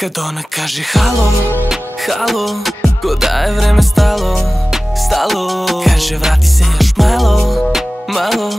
Kad ona kaže halo, halo Ko da je vreme stalo, stalo. Kaže vrati se još malo, malo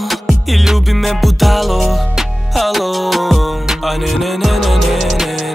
I ljubi me budalo, halo. A ne ne ne ne ne ne.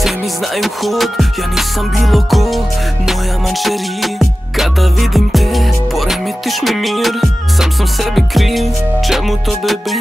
Ulice mi znaju hod, ja nisam bilo ko. Moja mančeri, kada vidim te Poremetiš mi mir, sam sam sebi kriv Čemu to bebe?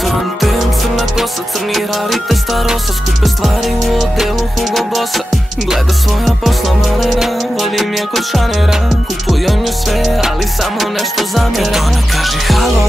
Crn ten, crna kosa, crni rarite starosa Skupe stvari u odelu Hugo Bossa. Gleda svoja posla malena, vodim je kod šanera. Kupujem ju sve, ali samo nešto zamera Kad ona kaže halo,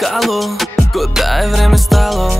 halo Ko da je vreme stalo,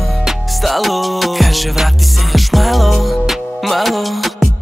stalo. Kaže vrati se još Мало, мало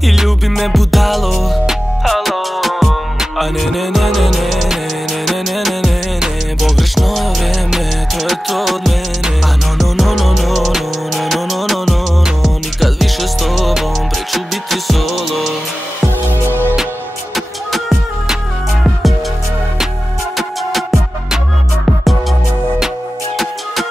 И люби ме будало Ало А не, не, не, не, не, не, не, не, не, не, не Погрешно е време, не, не, не, не,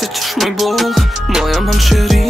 osjećaš moj bol, moja mančeri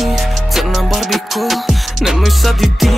Crna barbiko, nemoj sad i ti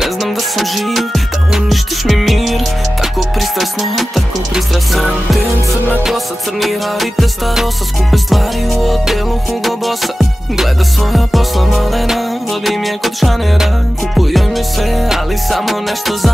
Ne znam da sam živ, da uništiš mi mir Tako pristrasno, tako pristrasno. Ten, crna kosa, crni rarite starosa Skupe stvari u odelu Hugo Bossa. Gleda svoja posla malena, vodim je kod šanera Kupujem mi sve, ali samo nešto zamera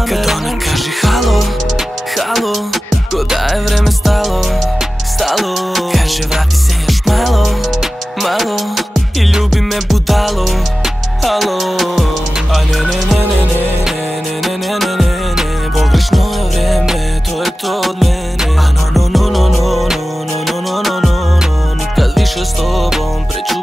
to od mene A no no no no no no no no no no no Nikad više s tobom, preću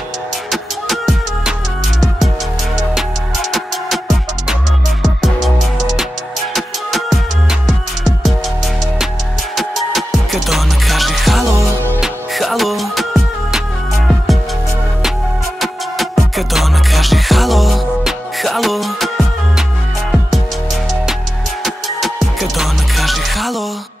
Скажи хало.